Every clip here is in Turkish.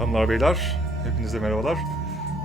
Hanımlar beyler, hepinize merhabalar.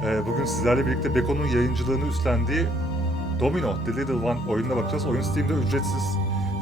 Ee, bugün sizlerle birlikte Beko'nun yayıncılığını üstlendiği Domino, The Little One oyununa bakacağız. Oyun Steam'de ücretsiz.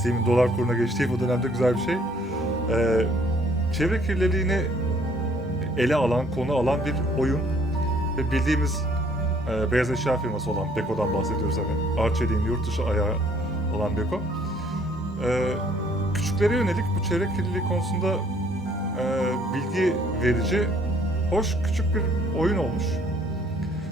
Steam'in dolar kuruna geçtiği bu dönemde güzel bir şey. Ee, çevre kirliliğini ele alan, konu alan bir oyun. Ve bildiğimiz e, beyaz eşya firması olan Beko'dan bahsediyoruz hani. Arçelik'in yurt dışı ayağı olan Beko. Ee, küçüklere yönelik bu çevre kirliliği konusunda e, bilgi verici, hoş küçük bir oyun olmuş.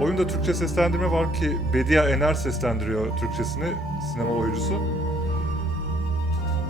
Oyunda Türkçe seslendirme var ki Bedia Ener seslendiriyor Türkçesini, sinema oyuncusu.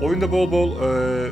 Oyunda bol bol e,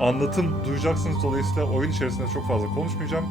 anlatım duyacaksınız dolayısıyla oyun içerisinde çok fazla konuşmayacağım.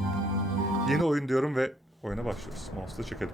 Yeni oyun diyorum ve oyuna başlıyoruz. Mouse'da çekelim.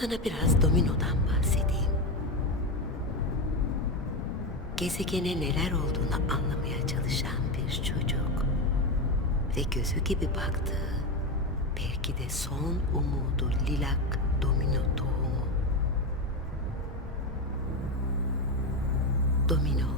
Sana biraz dominodan bahsedeyim. Gezegene neler olduğunu anlamaya çalışan bir çocuk. Ve gözü gibi baktığı, belki de son umudu Lilak Domino tohumu. Domino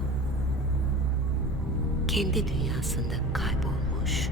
kendi dünyasında kaybolmuş,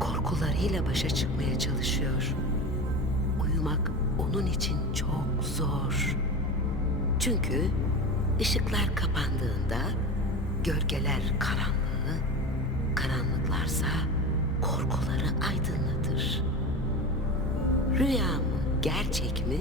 korkularıyla başa çıkmaya çalışıyor. Uyumak onun için çok zor. Çünkü ışıklar kapandığında gölgeler karanlığı, karanlıklarsa korkuları aydınlatır. Rüya mı, gerçek mi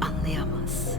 anlayamaz.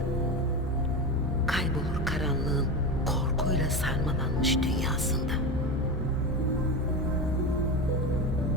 Kaybolur karanlığın korkuyla sarmalanmış dünyasında.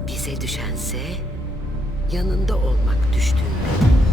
Bize düşense yanında olmak düştüğünde.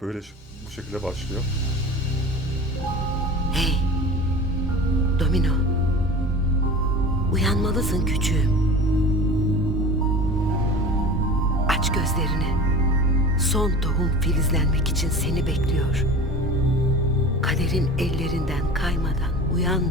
Böyle bu şekilde başlıyor. Hey! Domino. Uyanmalısın küçüğüm. Aç gözlerini. Son tohum filizlenmek için seni bekliyor. Kaderin ellerinden kaymadan uyan.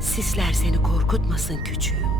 Sisler seni korkutmasın küçüğüm.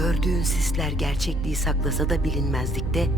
Gördüğün sisler gerçekliği saklasa da bilinmezlikte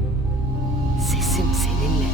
sesim seninle.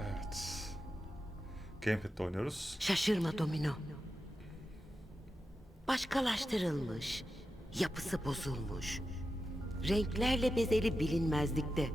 Evet. Gamepad'de oynuyoruz. Şaşırma Domino. Başkalaştırılmış, yapısı bozulmuş, renklerle bezeli bilinmezlikte.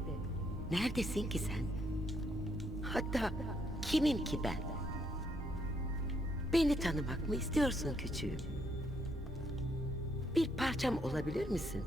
Neredesin ki sen? Hatta kimim ki ben? Beni tanımak mı istiyorsun küçüğüm? Bir parçam olabilir misin?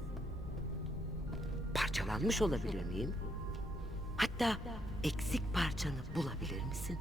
Parçalanmış olabilir miyim? Hatta eksik parçanı bulabilir misin?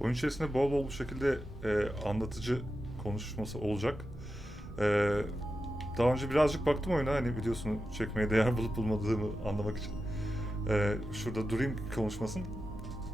Oyun içerisinde bol bol bu şekilde e, anlatıcı konuşması olacak. E, daha önce birazcık baktım oyuna hani videosunu çekmeye değer bulup bulmadığımı anlamak için. E, şurada durayım konuşmasın.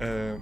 E,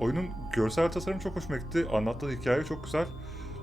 oyunun görsel tasarımı çok hoşuma gitti. Anlattığı hikaye çok güzel.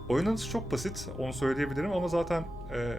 Oynanışı çok basit, onu söyleyebilirim ama zaten e,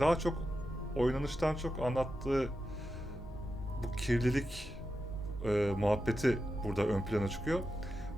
daha çok oynanıştan çok anlattığı bu kirlilik e, muhabbeti burada ön plana çıkıyor.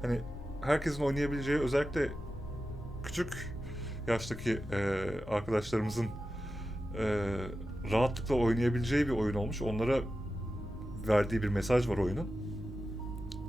Hani herkesin oynayabileceği özellikle küçük yaştaki e, arkadaşlarımızın e, rahatlıkla oynayabileceği bir oyun olmuş. Onlara verdiği bir mesaj var oyunun.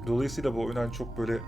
Dolayısıyla bu oyun hani çok böyle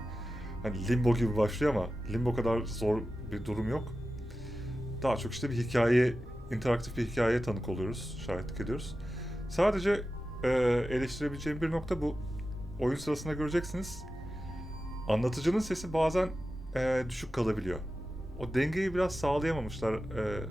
hani limbo gibi başlıyor ama limbo kadar zor bir durum yok. daha çok işte bir hikaye, interaktif bir hikayeye tanık oluyoruz, şahitlik ediyoruz. Sadece e, eleştirebileceğim bir nokta bu. Oyun sırasında göreceksiniz. Anlatıcının sesi bazen e, düşük kalabiliyor. O dengeyi biraz sağlayamamışlar. E,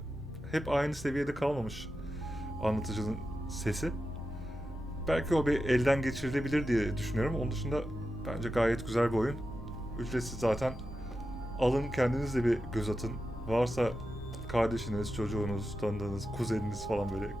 hep aynı seviyede kalmamış anlatıcının sesi. Belki o bir elden geçirilebilir diye düşünüyorum. Onun dışında bence gayet güzel bir oyun. Ücretsiz zaten. Alın kendiniz de bir göz atın. Varsa kardeşiniz, çocuğunuz, tanıdığınız, kuzeniniz falan böyle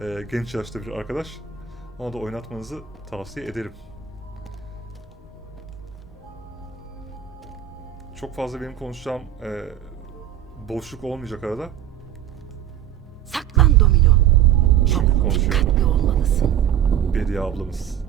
e, genç yaşta bir arkadaş. Ona da oynatmanızı tavsiye ederim. Çok fazla benim konuşacağım e, boşluk olmayacak arada. Saklan Domino. Çok konuşuyor. dikkatli olmalısın. Bediye ablamız.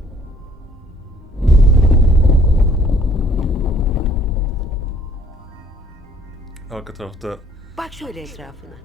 Arka tarafta Bak şöyle etrafına.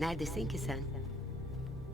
Neredesin ki sen?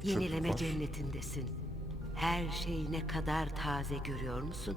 Yenileme var. cennetindesin. Her şey ne kadar taze görüyor musun?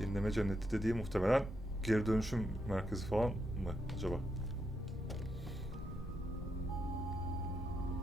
yenileme cenneti dediği muhtemelen geri dönüşüm merkezi falan mı acaba?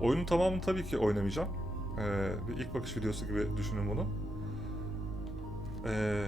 Oyunun tamamını tabii ki oynamayacağım. Ee, bir ilk bakış videosu gibi düşünün bunu. Ee,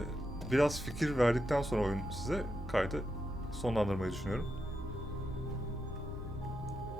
biraz fikir verdikten sonra oyun size kaydı sonlandırmayı düşünüyorum.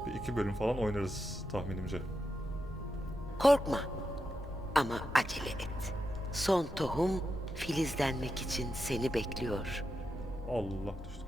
Bir iki bölüm falan oynarız tahminimce. Korkma. Ama acele et. Son tohum filizlenmek için seni bekliyor. Allah düştü.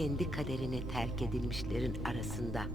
Kendi kaderine terk edilmişlerin arasında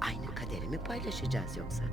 aynı kaderimi paylaşacağız yoksa?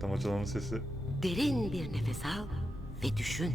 Damacananın sesi. Derin bir nefes al ve düşün.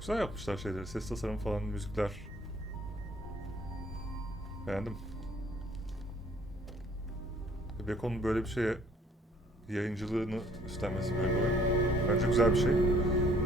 Güzel yapmışlar şeyleri. Ses tasarımı falan, müzikler. Beğendim. Beko'nun böyle bir şeye yayıncılığını üstlenmesi böyle bir. Bence güzel bir şey.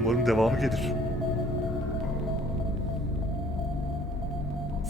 Umarım devamı gelir.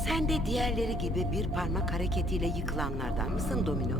Sen de diğerleri gibi bir parmak hareketiyle yıkılanlardan mısın Domino?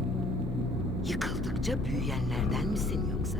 Yıkıldıkça büyüyenlerden misin yoksa?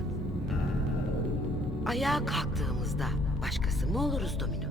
Ayağa kalktığımızda başkası mı oluruz Domino?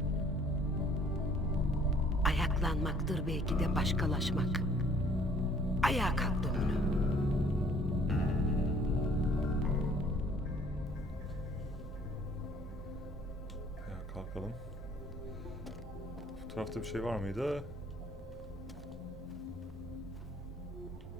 Ayaklanmaktır belki de başkalaşmak. Ayağa kalk Domino. Ya kalkalım. Bu tarafta bir şey var mıydı?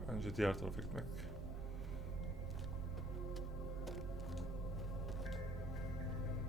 Önce diğer tarafa gitmek.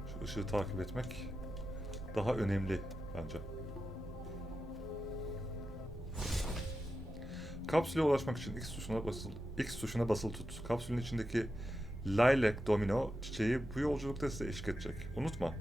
Şu ışığı takip etmek daha önemli bence. Kapsüle ulaşmak için X tuşuna basıl X tuşuna basılı tut. Kapsülün içindeki Lilac Domino çiçeği bu yolculukta size eşlik edecek. Unutma,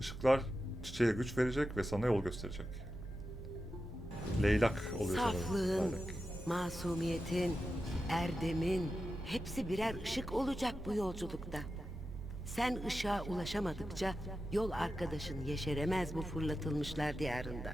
ışıklar çiçeğe güç verecek ve sana yol gösterecek. Leylak oluyor sanırım. Saflığın, masumiyetin, erdemin hepsi birer ışık olacak bu yolculukta. Sen ışığa ulaşamadıkça yol arkadaşın yeşeremez bu fırlatılmışlar diyarında.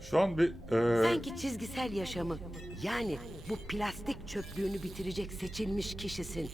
Şu an bir e, Sanki çizgisel yaşamı yani bu plastik çöplüğünü bitirecek seçilmiş kişisin.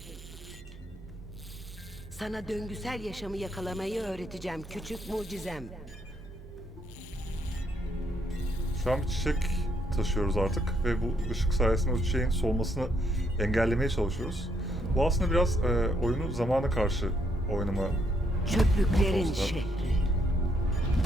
Sana döngüsel yaşamı yakalamayı öğreteceğim küçük mucizem. şu an bir çiçek taşıyoruz artık ve bu ışık sayesinde o çiçeğin solmasını engellemeye çalışıyoruz. Bu aslında biraz e, oyunu zamana karşı oynama Çöplüklerin şehri,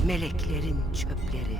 meleklerin çöpleri.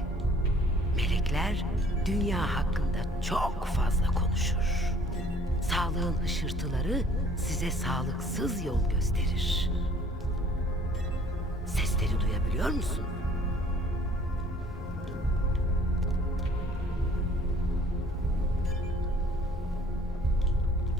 Melekler dünya hakkında çok fazla konuşur. Sağlığın hışırtıları size sağlıksız yol gösterir. Sesleri duyabiliyor musun?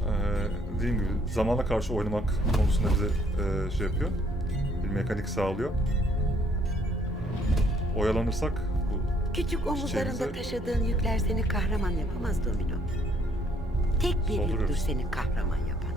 Ee, dediğim gibi zamana karşı oynamak konusunda bize e, şey yapıyor. Bir mekanik sağlıyor. Oyalanırsak Küçük omuzlarında taşıdığın yükler seni kahraman yapamaz Domino. Tek bir yüktür seni kahraman yapan.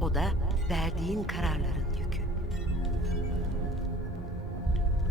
O da verdiğin kararların yükü.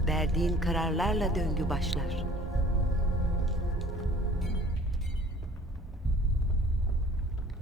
verdiğin kararlarla döngü başlar.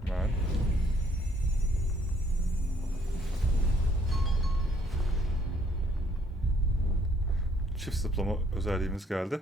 Hemen. Çift zıplama özelliğimiz geldi.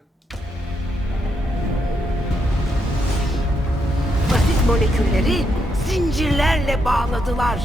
Basit molekülleri zincirlerle bağladılar.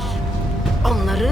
Onları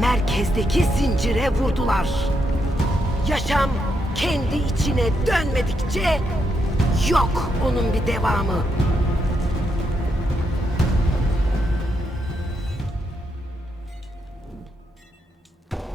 merkezdeki zincire vurdular. Yaşam kendi içine dönmedikçe yok onun bir devamı.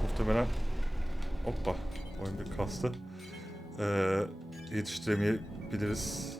Muhtemelen hoppa oyun bir kastı. Ee, yetiştiremeyebiliriz.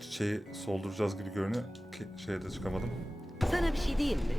Çiçeği solduracağız gibi görünüyor. Ki şeye de çıkamadım. Sana bir şey diyeyim mi?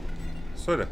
Söyle.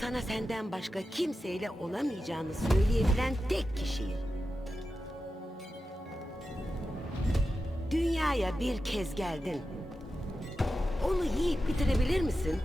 Sana senden başka kimseyle olamayacağını söyleyebilen tek kişiyim. Dünyaya bir kez geldin. Onu yiyip bitirebilir misin?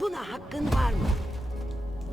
Buna hakkın var mı?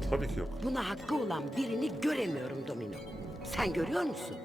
Tabii ki yok. Buna hakkı olan birini göremiyorum Domino. Sen görüyor musun?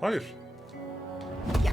Hayır. Ya.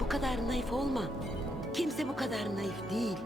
Bu kadar naif olma. Kimse bu kadar naif değil.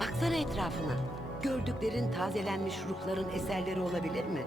Baksana etrafına. Gördüklerin tazelenmiş ruhların eserleri olabilir mi?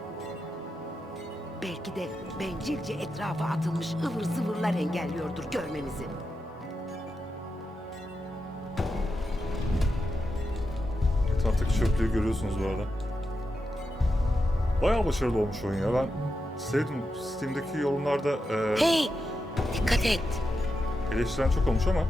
Belki de bencilce etrafa atılmış ıvır zıvırlar engelliyordur görmemizi. Etraftaki çöplüğü görüyorsunuz bu arada. Bayağı başarılı olmuş oyun ya. Ben sevdim. Steam'deki yorumlarda e, Hey! Dikkat et. eleştiren çok olmuş ama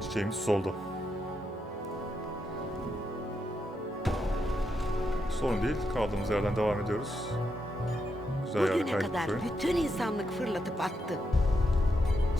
çiçeğimiz soldu. Sorun değil. Kaldığımız yerden devam ediyoruz. Güzel yerde Bugüne kadar oyun. bütün insanlık fırlatıp attı.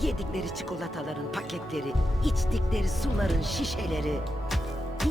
Yedikleri çikolataların paketleri, içtikleri suların şişeleri.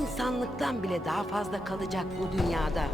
İnsanlıktan bile daha fazla kalacak bu dünyada.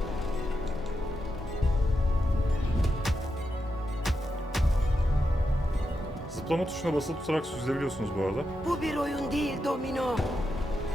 Zıplama tuşuna basılı tutarak süzülebiliyorsunuz bu arada. Bu bir oyun değil Domino.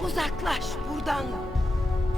Uzaklaş buradan.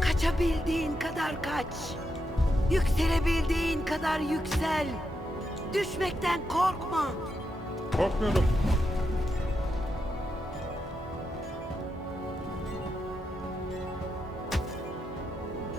Kaçabildiğin kadar kaç. Yükselebildiğin kadar yüksel. Düşmekten korkma. Korkmuyorum.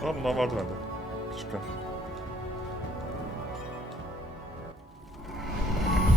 Aa bundan vardı bende. Küçükken.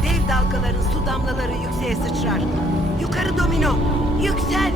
Dev dalgaların su damlaları yükseğe sıçrar. Yukarı domino. Yüksel.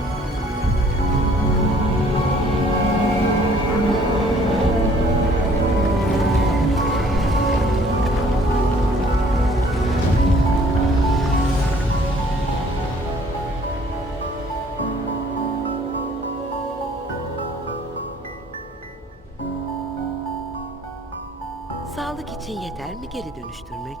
Sağlık için yeter mi geri dönüştürmek?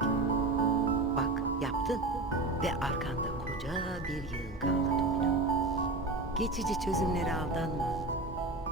Bak yaptın ve arkanda koca bir yığın kaldı domino. Geçici çözümlere aldanma.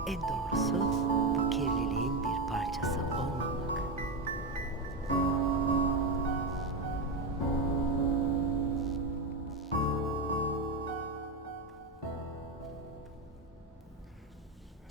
En doğrusu bu kirliliğin bir parçası olmamak.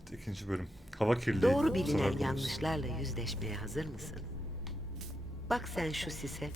Evet, ikinci bölüm. Hava kirliliği. Doğru bilinen yanlışlarla yüzleşmeye hazır mısın? Bak sen şu sise.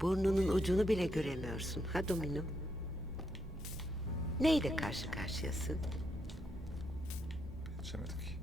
Burnunun ucunu bile göremiyorsun. Ha Domino? Neyle karşı karşıyasın? Geçemedik.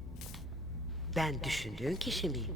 Ben düşündüğün kişi miyim?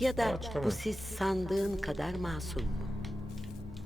Ya da Aa, bu siz sandığın kadar masum mu?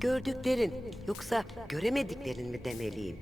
Gördüklerin yoksa göremediklerin mi demeliyim?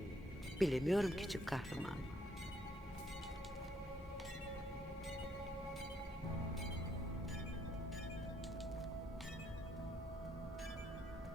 Bilemiyorum küçük kahraman.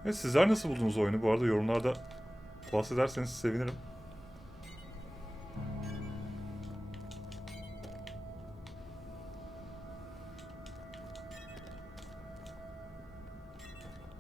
Evet, sizler nasıl buldunuz oyunu? Bu arada yorumlarda bahsederseniz sevinirim.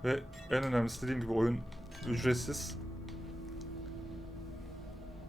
Ve en önemlisi dediğim gibi oyun ücretsiz.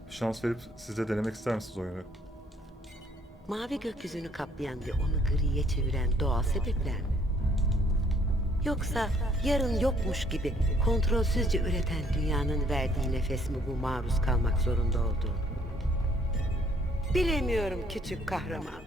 Şans verip siz de denemek ister misiniz oyunu? Mavi gökyüzünü kaplayan ve onu griye çeviren doğal sebepler mi? Yoksa yarın yokmuş gibi kontrolsüzce üreten dünyanın verdiği nefes mi bu maruz kalmak zorunda olduğum? Bilemiyorum küçük kahraman.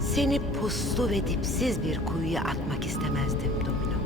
Seni puslu ve dipsiz bir kuyuya atmak istemezdim Domino.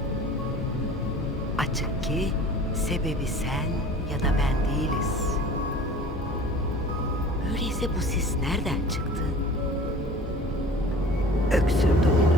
Açık ki sebebi sen ya da ben değiliz. Öyleyse bu sis nereden çıktı? Öksür Domino.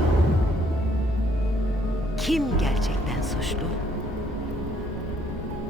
Gerçekten suçlu?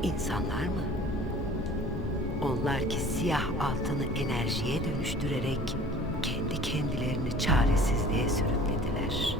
İnsanlar mı? Onlar ki siyah altını enerjiye dönüştürerek kendi kendilerini çaresizliğe sürüklediler.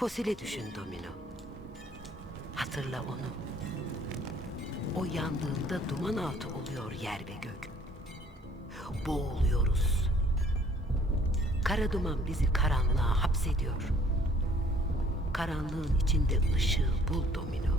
Fosili düşün Domino. Hatırla onu. O yandığında duman altı oluyor yer ve gök. Boğuluyoruz. Kara duman bizi karanlığa hapsediyor. Karanlığın içinde ışığı bul Domino.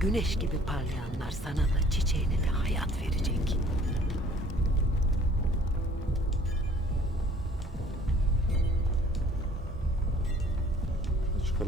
Güneş gibi parlayanlar sana da çiçeğine de hayat verecek.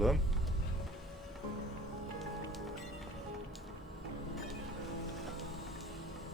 Çıkalım.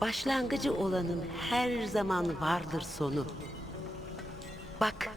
Başlangıcı olanın her zaman vardır sonu. Bak,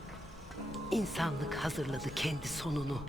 insanlık hazırladı kendi sonunu.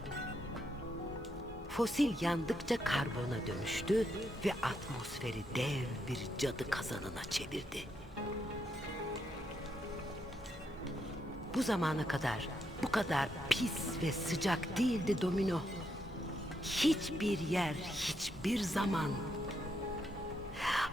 Fosil yandıkça karbona dönüştü ve atmosferi dev bir cadı kazanına çevirdi. Bu zamana kadar bu kadar pis ve sıcak değildi domino. Hiçbir yer, hiçbir zaman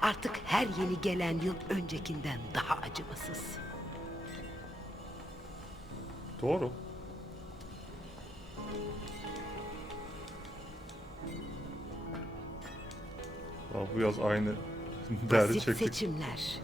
Artık her yeni gelen yıl öncekinden daha acımasız. Doğru. Aa, bu yaz aynı derdi Basit çektik. seçimler.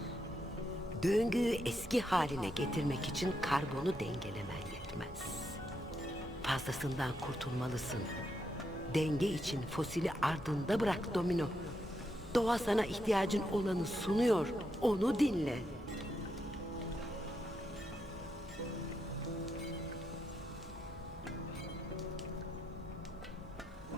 Döngüyü eski haline getirmek için karbonu dengelemen yetmez. Fazlasından kurtulmalısın. Denge için fosili ardında bırak domino. Doğa sana ihtiyacın olanı sunuyor. Onu dinle.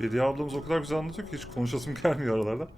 Bediye ablamız o kadar güzel anlatıyor ki hiç konuşasım gelmiyor aralarda.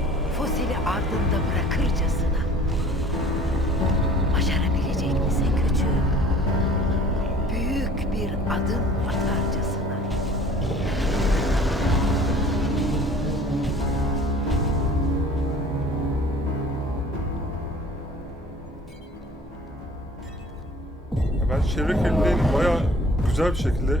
Güzel bir şekilde eee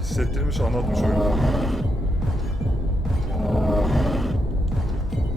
hissettirmiş, anlatmış oyunda.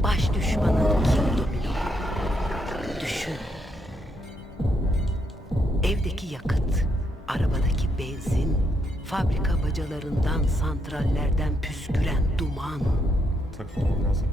Baş düşmanın kim domino? Düşün. Evdeki yakıt, arabadaki benzin, fabrika bacalarından, santrallerden püsküren duman. Takılmam lazım.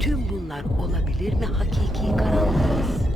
Tüm bunlar olabilir mi hakiki karanlığımız?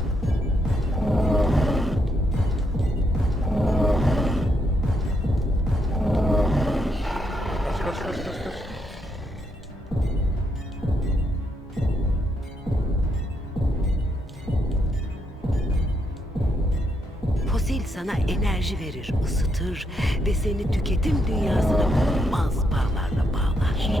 Enerji verir, ısıtır ve seni tüketim dünyasına bulunmaz bağlarla bağlar.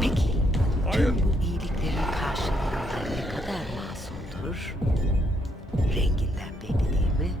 Peki, tüm bu iyiliklerin karşılığında ne kadar masumdur? Renginden belli değil mi?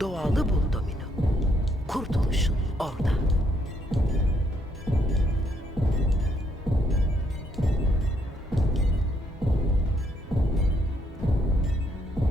Doğalı bul domino. Kurtuluşun orada.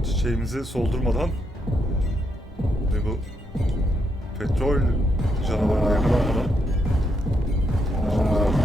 Çiçeğimizi soldurmadan petrol canavarına yakalanmadan lazım.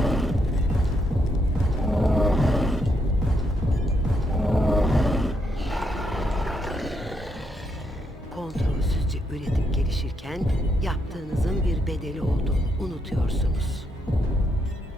üretip gelişirken yaptığınızın bir bedeli olduğunu unutuyorsunuz.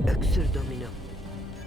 Öksür domino.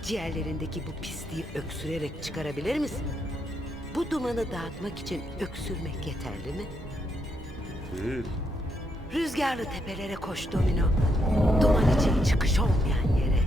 Ciğerlerindeki bu pisliği öksürerek çıkarabilir misin? Bu dumanı dağıtmak için öksürmek yeterli mi? Değil. Rüzgarlı tepelere koş domino. Duman için çıkış olmayan yere.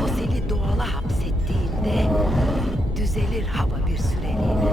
Fosili doğala hapsettiğinde düzelir hava bir süreliğine.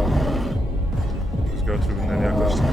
Rüzgar türbinlerine yaklaştık.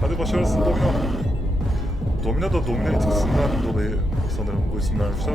Hadi başarısın Domino. Domino da domino etkisinden dolayı sanırım bu isim vermişler.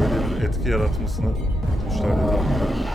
Böyle bir etki yaratmasını bulmuşlar diye tahmin ediyorum.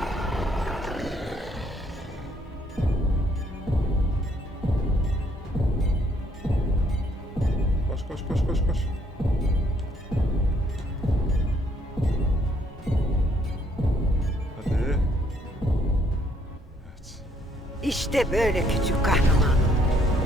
İşte böyle küçük kahramanım.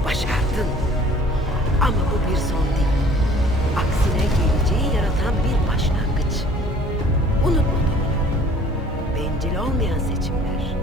Başardın. Ama bu bir son değil. Aksine geleceği yaratan bir başlangıç. Unutma Domino. Bencil olmayan seçimler.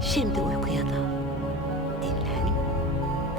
Şimdi uykuya dal. Dinlen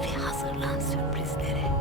ve hazırlan sürprizlere.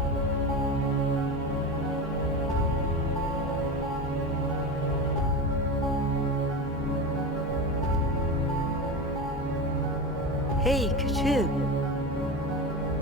Küçüğüm.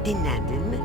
Dinlendin mi?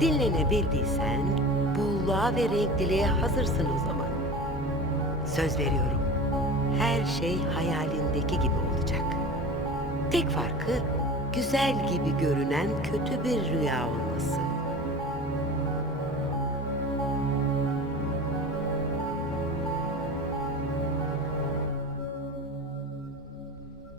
Dinlenebildiysen bolluğa ve renkliliğe hazırsın o zaman. Söz veriyorum. Her şey hayalindeki gibi olacak. Tek farkı güzel gibi görünen kötü bir rüya olması.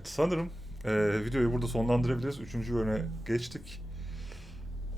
Evet sanırım e, videoyu burada sonlandırabiliriz. Üçüncü bölüme geçtik.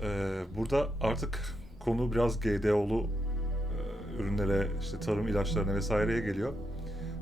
E, burada artık konu biraz GDO'lu e, ürünlere, işte tarım ilaçlarına vesaireye geliyor.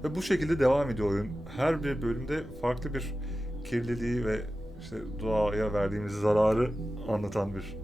Ve bu şekilde devam ediyor oyun. Her bir bölümde farklı bir kirliliği ve işte doğaya verdiğimiz zararı anlatan bir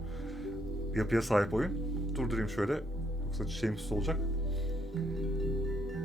yapıya sahip oyun. Durdurayım şöyle. Yoksa şeyimiz olacak.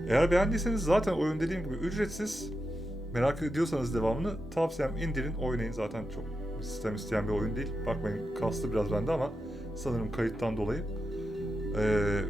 Eğer beğendiyseniz zaten oyun dediğim gibi ücretsiz. Merak ediyorsanız devamını tavsiyem indirin oynayın. Zaten çok sistem isteyen bir oyun değil. Bakmayın kastı biraz bende ama sanırım kayıttan dolayı. Ee,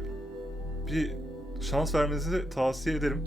bir şans vermenizi tavsiye ederim.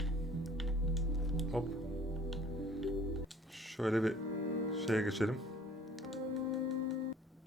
Hop. Şöyle bir şeye geçelim.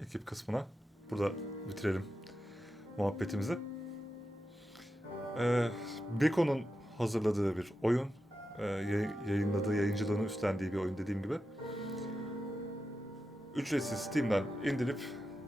Ekip kısmına. Burada bitirelim muhabbetimizi. Ee, Beko'nun hazırladığı bir oyun. Yay- yayınladığı, yayıncılığını üstlendiği bir oyun dediğim gibi. Ücretsiz Steam'den indirip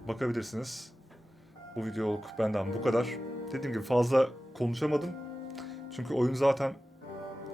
bakabilirsiniz. Bu videoluk benden bu kadar. Dediğim gibi fazla konuşamadım. Çünkü oyun zaten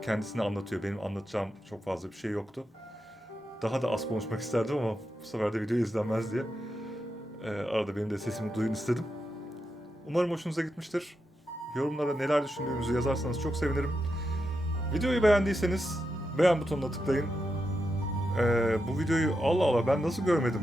kendisini anlatıyor. Benim anlatacağım çok fazla bir şey yoktu. Daha da az konuşmak isterdim ama bu sefer de video izlenmez diye. Ee, arada benim de sesimi duyun istedim. Umarım hoşunuza gitmiştir. Yorumlara neler düşündüğünüzü yazarsanız çok sevinirim. Videoyu beğendiyseniz beğen butonuna tıklayın. Ee, bu videoyu Allah Allah ben nasıl görmedim?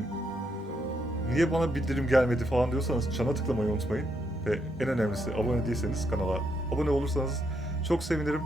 Niye bana bildirim gelmedi falan diyorsanız çana tıklamayı unutmayın. Ve en önemlisi abone değilseniz kanala abone olursanız çok sevinirim.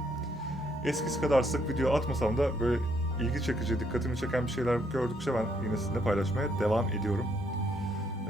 Eskisi kadar sık video atmasam da böyle ilgi çekici, dikkatimi çeken bir şeyler gördükçe ben yine sizinle paylaşmaya devam ediyorum.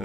Ee,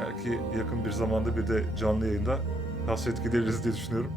belki yakın bir zamanda bir de canlı yayında hasret gideririz diye düşünüyorum.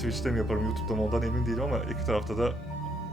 Twitch'te mi yaparım, YouTube'da mı ondan emin değilim ama iki tarafta da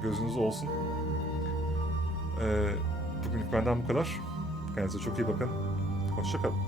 gözünüz olsun. Ee, bugünlük benden bu kadar. Kendinize çok iyi bakın. Hoşçakalın.